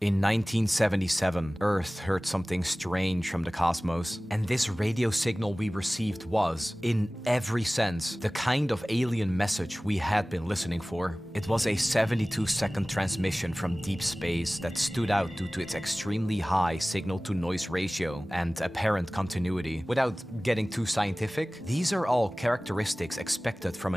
In 1977, Earth heard something strange from the cosmos, and this radio signal we received was, in every sense, the kind of alien message we had been listening for. It was a 72 second transmission from deep space that stood out due to its extremely high signal to noise ratio and apparent continuity. Without getting too scientific, these are all characteristics expected from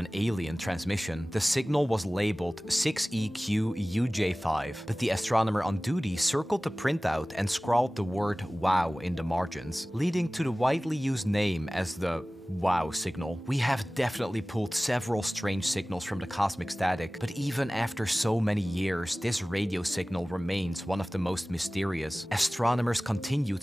an alien transmission. The signal was labeled 6EQ-UJ5, but the astronomer on duty circled the printout and scrawled the word WOW in the margins, leading to the widely used name as the wow signal. We have definitely pulled several strange signals from the cosmic static, but even after so many years, this radio signal remains one of the most mysterious. Astronomers continued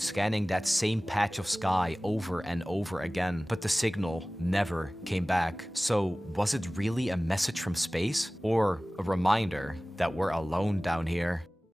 scanning that same patch of sky over and over again, but the signal never came back. So was it really a message from space? Or a reminder that we're alone down here?